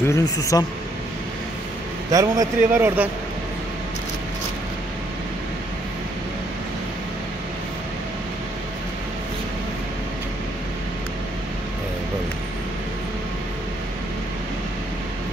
Ürün susam. Termometreyi ver oradan. Evet,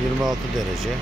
26 derece.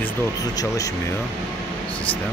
%30'u çalışmıyor sistem.